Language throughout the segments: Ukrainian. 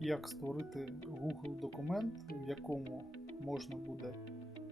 як створити Google документ, в якому можна буде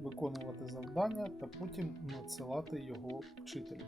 виконувати завдання та потім надсилати його вчителю.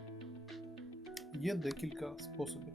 Є декілька способів.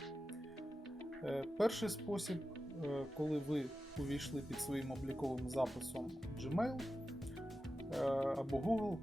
Е, Перший спосіб, е, коли ви увійшли під своїм обліковим записом Gmail е, або Google,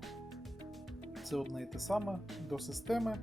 це одне і те саме до системи,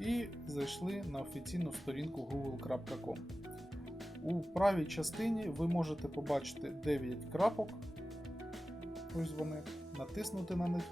і зайшли на офіційну сторінку google.com. У правій частині ви можете побачити 9 крапок, ось вони, натиснути на них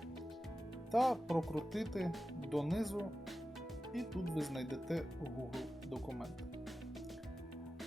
та прокрутити донизу, і тут ви знайдете Google документ.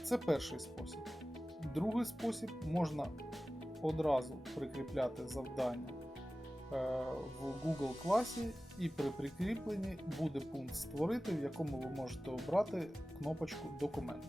Це перший спосіб. Другий спосіб можна одразу прикріпляти завдання е, в Google класі, і при прикріпленні буде пункт Створити, в якому ви можете обрати кнопочку Документ.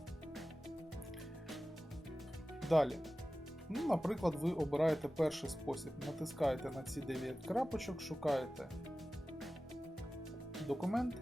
Далі. Ну, наприклад, ви обираєте перший спосіб, натискаєте на ці 9 крапочок, шукаєте документ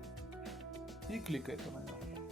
і клікаєте на нього.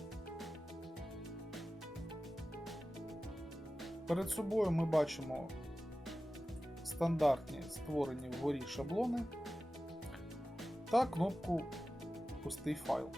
Перед собою ми бачимо стандартні створені вгорі шаблони та кнопку Пустий файл.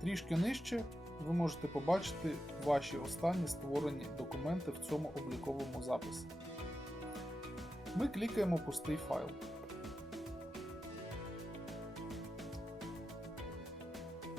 Трішки нижче ви можете побачити ваші останні створені документи в цьому обліковому записі. Ми клікаємо Пустий файл.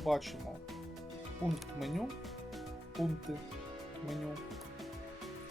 Бачимо пункт меню, пункти меню.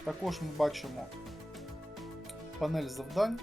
Також ми бачимо панель завдань,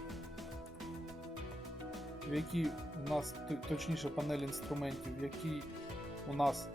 в якій у нас, точніше, панель інструментів, в якій у нас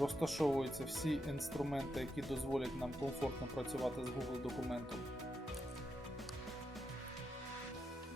розташовуються всі інструменти, які дозволять нам комфортно працювати з Google документом.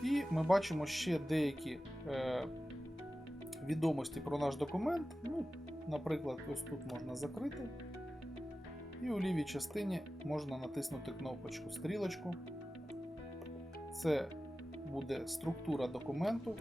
І ми бачимо ще деякі е, відомості про наш документ. Ну, наприклад, ось тут можна закрити. І у лівій частині можна натиснути кнопочку стрілочку. Це буде структура документу.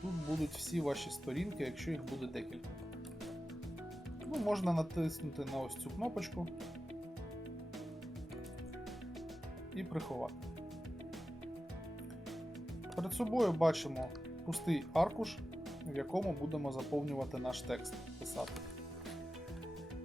Тут будуть всі ваші сторінки, якщо їх буде декілька. Ну, можна натиснути на ось цю кнопочку і приховати. Перед собою бачимо пустий аркуш, в якому будемо заповнювати наш текст писати.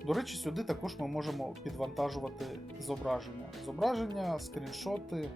До речі, сюди також ми можемо підвантажувати зображення. Зображення, скріншоти, е,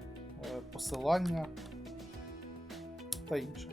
посилання та інше.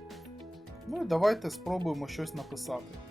Ну і давайте спробуємо щось написати.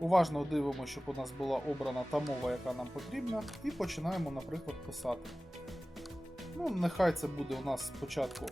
Уважно дивимося, щоб у нас була обрана та мова, яка нам потрібна, і починаємо, наприклад, писати. Ну, нехай це буде у нас спочатку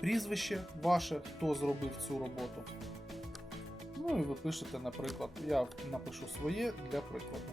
прізвище ваше, хто зробив цю роботу. Ну і ви пишете, наприклад, я напишу своє для прикладу.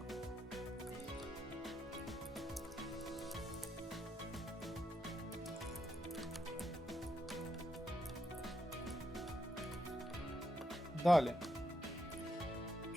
Далі.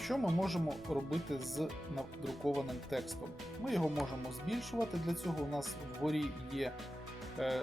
Що ми можемо робити з надрукованим текстом? Ми його можемо збільшувати. Для цього у нас вгорі є е,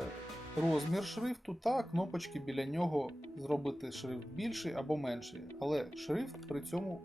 розмір шрифту та кнопочки біля нього зробити шрифт більший або менший. Але шрифт при цьому,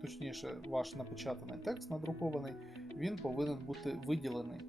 точніше, ваш напечатаний текст надрукований, він повинен бути виділений.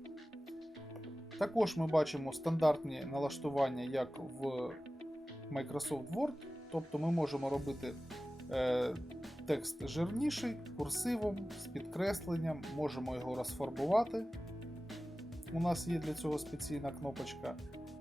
Також ми бачимо стандартні налаштування, як в Microsoft Word, тобто ми можемо робити е, текст жирніший, курсивом, з підкресленням, можемо його розфарбувати. У нас є для цього спеційна кнопочка.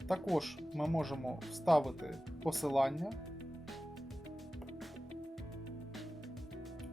Також ми можемо вставити посилання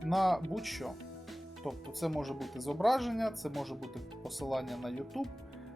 на будь-що. Тобто це може бути зображення, це може бути посилання на YouTube,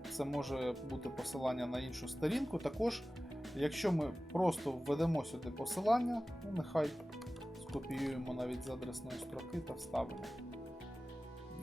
це може бути посилання на іншу сторінку. Також, якщо ми просто введемо сюди посилання, ну нехай скопіюємо навіть з адресної строки та вставимо.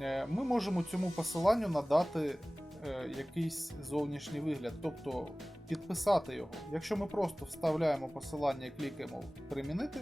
Е, Ми можемо цьому посиланню надати е, якийсь зовнішній вигляд, тобто підписати його. Якщо ми просто вставляємо посилання і клікаємо Примінити,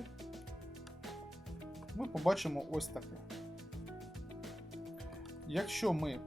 ми побачимо ось таке. Якщо ми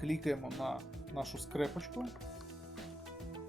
клікаємо на нашу скрепочку,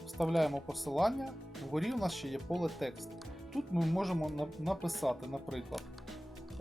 вставляємо посилання, вгорі у нас ще є поле текст. Тут ми можемо написати, наприклад,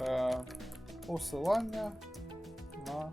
е, посилання на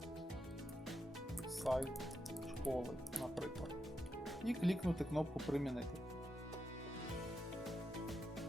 сайт школи, наприклад. І клікнути кнопку Примінити.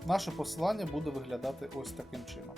Наше посилання буде виглядати ось таким чином.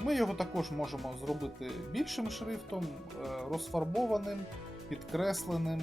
Ми його також можемо зробити більшим шрифтом, е, розфарбованим, підкресленим,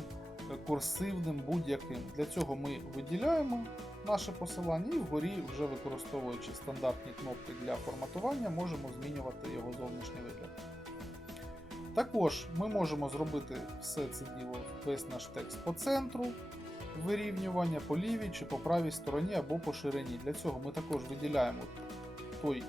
курсивним, будь-яким. Для цього ми виділяємо наше посилання і вгорі, вже використовуючи стандартні кнопки для форматування, можемо змінювати його зовнішній вигляд. Також ми можемо зробити все це діло, весь наш текст по центру, вирівнювання по лівій чи по правій стороні або по ширині. Для цього ми також виділяємо той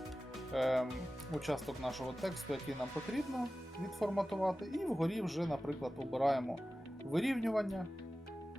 ем, участок нашого тексту, який нам потрібно відформатувати, і вгорі вже, наприклад, обираємо вирівнювання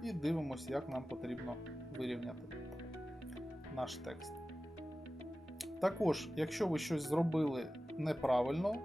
і дивимося, як нам потрібно вирівняти наш текст. Також, якщо ви щось зробили неправильно,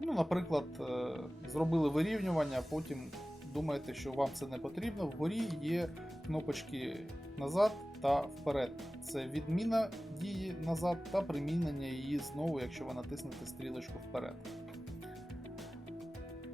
ну, наприклад, е, зробили вирівнювання, а потім думаєте, що вам це не потрібно, вгорі є кнопочки назад та вперед. Це відміна дії назад та примінення її знову, якщо ви натиснете стрілочку вперед.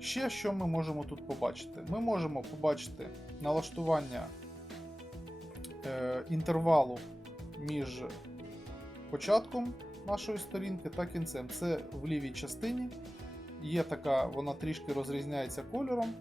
Ще що ми можемо тут побачити? Ми можемо побачити налаштування інтервалу між початком нашої сторінки та кінцем. Це в лівій частині. Є така, вона трішки розрізняється кольором.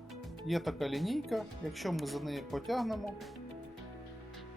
Є така лінійка, якщо ми за неї потягнемо,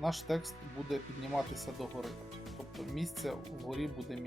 наш текст буде підніматися догори. Тобто місця вгорі буде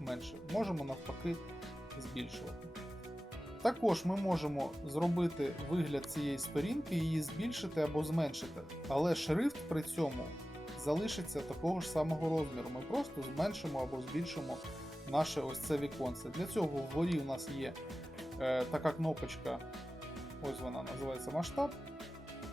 менше. Можемо навпаки збільшувати. Також ми можемо зробити вигляд цієї сторінки, її збільшити або зменшити, але шрифт при цьому залишиться такого ж самого розміру. Ми просто зменшимо або збільшимо наше ось це віконце. Для цього вгорі у нас є е, така кнопочка, ось вона називається масштаб.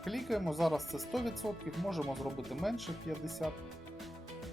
Клікаємо, зараз це 100%, можемо зробити менше 50%.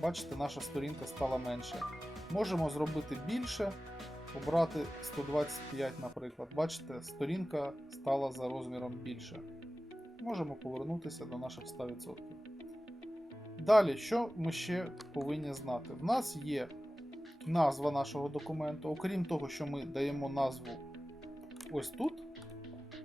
Бачите, наша сторінка стала менше. Можемо зробити більше, обрати 125, наприклад. Бачите, сторінка стала за розміром більше. Можемо повернутися до наших 100%. Далі, що ми ще повинні знати? В нас є назва нашого документу. Окрім того, що ми даємо назву ось тут,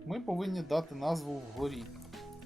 ми повинні дати назву вгорі.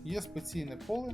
Є спеційне поле,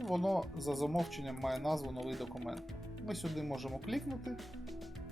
і воно за замовченням має назву новий документ. Ми сюди можемо клікнути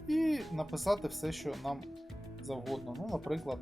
і написати все, що нам завгодно. Ну, наприклад,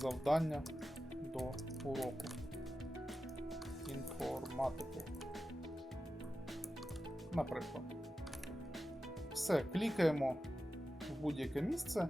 завдання до уроку інформатики. Наприклад. Все, клікаємо в будь-яке місце.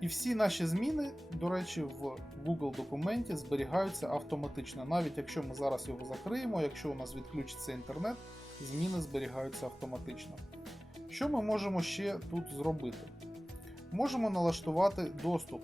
І всі наші зміни, до речі, в Google документі зберігаються автоматично. Навіть якщо ми зараз його закриємо, якщо у нас відключиться інтернет, зміни зберігаються автоматично. Що ми можемо ще тут зробити? Можемо налаштувати доступ.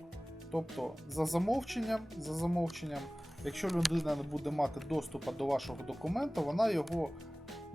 Тобто, за замовченням, за замовченням, якщо людина не буде мати доступу до вашого документа, вона його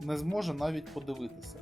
не зможе навіть подивитися.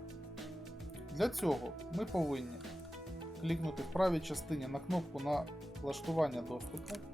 Для цього ми повинні клікнути в правій частині на кнопку на влаштування доступу.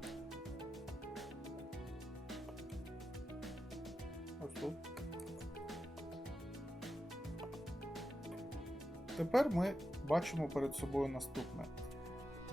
Тепер ми бачимо перед собою наступне.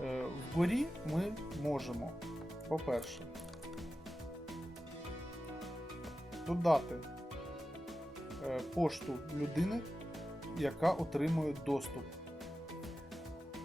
Е, Вгорі ми можемо, по-перше, додати е, пошту людини, яка отримує доступ.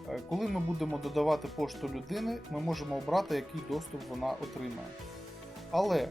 Е, Коли ми будемо додавати пошту людини, ми можемо обрати, який доступ вона отримає. Але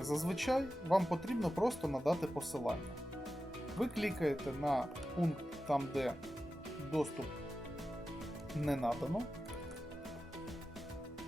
зазвичай вам потрібно просто надати посилання. Ви клікаєте на пункт там, де доступ не надано,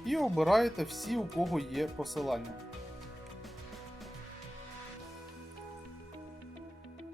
і обираєте всі, у кого є посилання.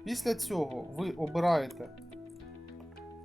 Після цього ви обираєте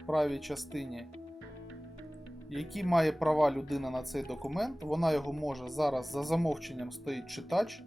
в правій частині, які має права людина на цей документ. Вона його може зараз за замовченням стоїть читач.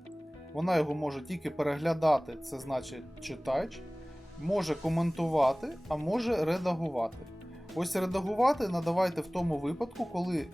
Вона його може тільки переглядати, це значить читач, може коментувати, а може редагувати. Ось редагувати надавайте в тому випадку, коли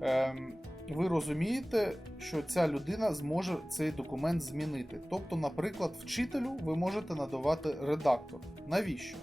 ем, ви розумієте, що ця людина зможе цей документ змінити. Тобто, наприклад, вчителю ви можете надавати редактор. Навіщо?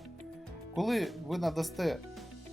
Коли ви надасте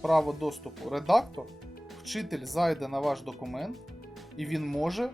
право доступу редактор, вчитель зайде на ваш документ, і він може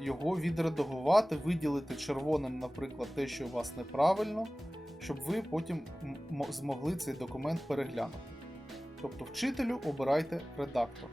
його відредагувати, виділити червоним, наприклад, те, що у вас неправильно, щоб ви потім змогли цей документ переглянути. Тобто вчителю обирайте редактор,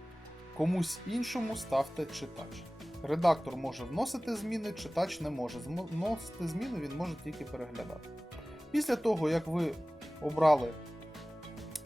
комусь іншому ставте читач. Редактор може вносити зміни, читач не може. Вносити зміни він може тільки переглядати. Після того, як ви обрали,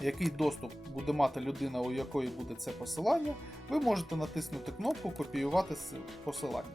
який доступ буде мати людина, у якої буде це посилання, ви можете натиснути кнопку Копіювати посилання.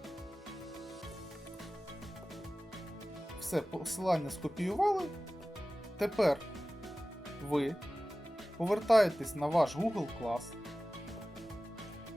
Все, посилання скопіювали. Тепер ви повертаєтесь на ваш Google клас,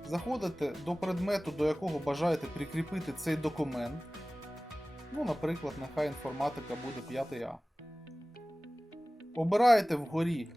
заходите до предмету, до якого бажаєте прикріпити цей документ. Ну, наприклад, нехай інформатика буде 5А. Обираєте вгорі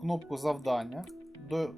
кнопку завдання, до...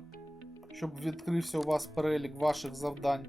щоб відкрився у вас перелік ваших завдань.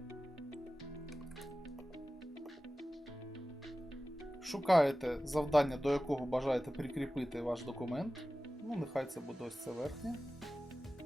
Шукаєте завдання, до якого бажаєте прикріпити ваш документ. Ну, нехай це буде ось це верхнє.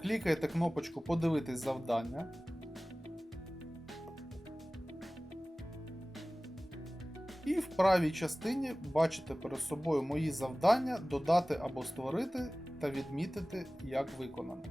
Клікаєте кнопочку Подивитись завдання. І в правій частині бачите перед собою мої завдання додати або створити та відмітити, як виконано.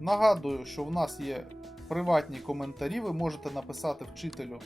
Нагадую, що в нас є приватні коментарі. Ви можете написати вчителю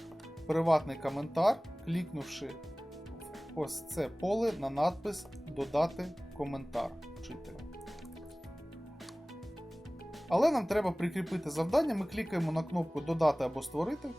приватний коментар, клікнувши ось це поле на надпис Додати коментар вчителю. Але нам треба прикріпити завдання. Ми клікаємо на кнопку Додати або створити.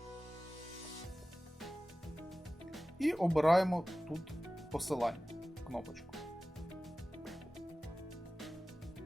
І обираємо тут посилання кнопочку.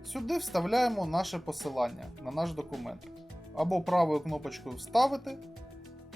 Сюди вставляємо наше посилання на наш документ. Або правою кнопочкою Вставити,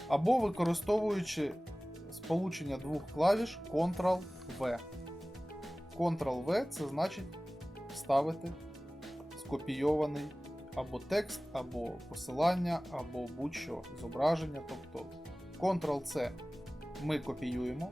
або використовуючи сполучення двох клавіш Ctrl-V. Ctrl-V це значить вставити скопійований або текст, або посилання, або будь-що зображення. Тобто Ctrl-C ми копіюємо,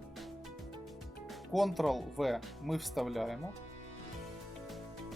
Ctrl-V ми вставляємо,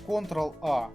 Ctrl-A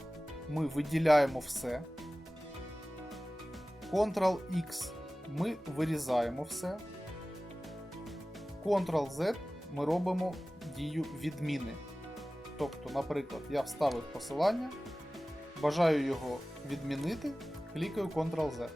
ми виділяємо все, Ctrl-X ми вирізаємо все, Ctrl-Z ми робимо дію відміни. Тобто, наприклад, я вставив посилання, бажаю його відмінити, клікаю Ctrl-Z.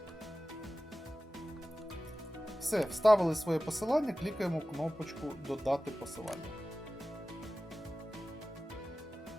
Все, вставили своє посилання, клікаємо кнопочку Додати посилання.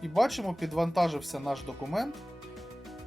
І бачимо, підвантажився наш документ.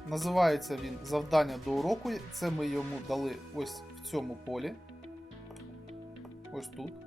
Називається він Завдання до уроку. Це ми йому дали ось в цьому полі. Ось тут.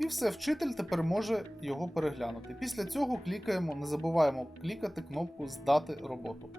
І все, вчитель тепер може його переглянути. Після цього клікаємо, не забуваємо клікати кнопку Здати роботу.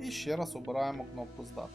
І ще раз обираємо кнопку Здати.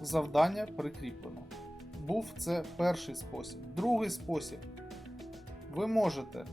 Завдання прикріплено. Був це перший спосіб. Другий спосіб. Ви можете,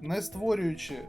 не створюючи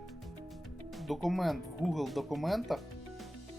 документ в Google документах,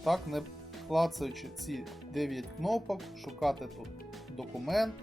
так, не клацаючи ці 9 кнопок, шукати тут документ,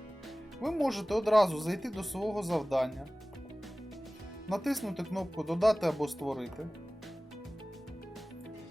ви можете одразу зайти до свого завдання, натиснути кнопку Додати або Створити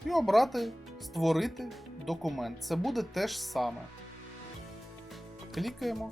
і обрати Створити документ. Це буде те ж саме. Клікаємо.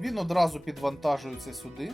Він одразу підвантажується сюди.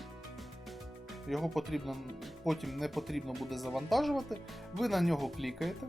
Його потрібно, потім не потрібно буде завантажувати. Ви на нього клікаєте.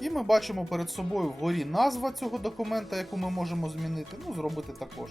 І ми бачимо перед собою вгорі назва цього документа, яку ми можемо змінити. Ну, зробити також.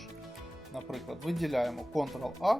Наприклад, виділяємо Ctrl-A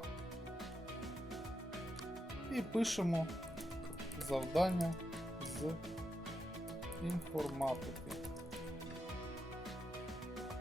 і пишемо завдання з інформатики.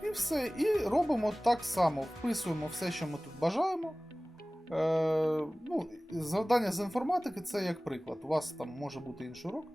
І все. І робимо так само. Вписуємо все, що ми тут бажаємо. Е, ну, Завдання з інформатики це як приклад. У вас там може бути інший урок.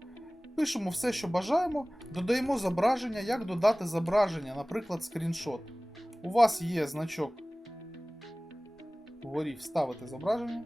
Пишемо все, що бажаємо, додаємо зображення, як додати зображення, наприклад, скріншот. У вас є значок вгорі вставити зображення.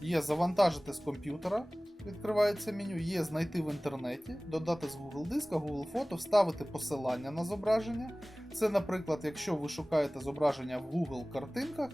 Є завантажити з комп'ютера, відкривається меню, є знайти в інтернеті, додати з Google диска, Google фото, вставити посилання на зображення. Це, наприклад, якщо ви шукаєте зображення в Google картинках,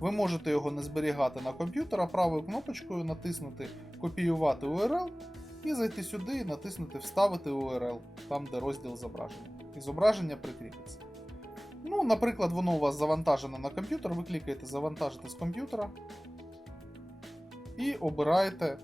Ви можете його не зберігати на комп'ютер, а правою кнопочкою натиснути Копіювати URL і зайти сюди і натиснути Вставити URL, там де розділ зображення. І зображення прикріпиться. Ну, наприклад, воно у вас завантажено на комп'ютер, ви клікаєте Завантажити з комп'ютера і обираєте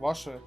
ваше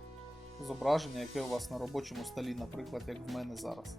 зображення, яке у вас на робочому столі, наприклад, як в мене зараз.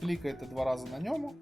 Клікаєте два рази на ньому,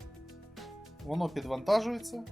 воно підвантажується.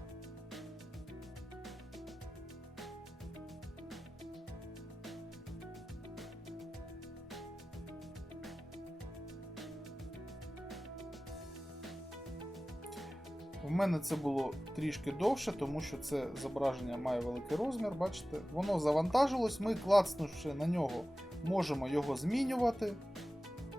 Мене це було трішки довше, тому що це зображення має великий розмір, бачите? Воно завантажилось, ми, клацнувши на нього, можемо його змінювати,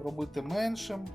робити меншим,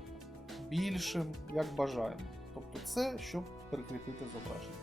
більшим, як бажаємо. Тобто це, щоб прикріпити зображення.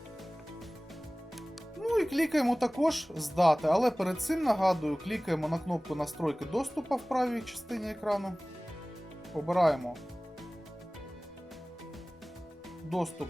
Ну і клікаємо також здати, але перед цим нагадую, клікаємо на кнопку настройки доступу в правій частині екрану. Обираємо доступ.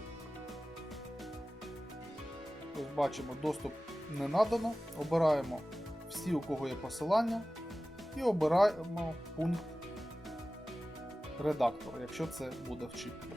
Бачимо, доступ не надано. Обираємо всі, у кого є посилання, і обираємо пункт редактор, якщо це буде вчитель.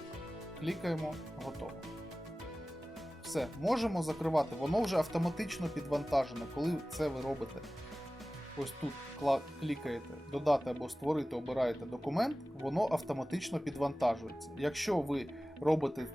Клікаємо готово. Все, можемо закривати. Воно вже автоматично підвантажене. Коли це ви робите, ось тут клікаєте додати або створити, обираєте документ, воно автоматично підвантажується. Якщо ви робите,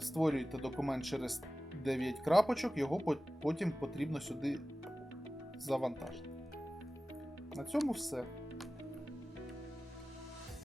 створюєте документ через 9 крапочок, його потім потрібно сюди завантажити. На цьому все.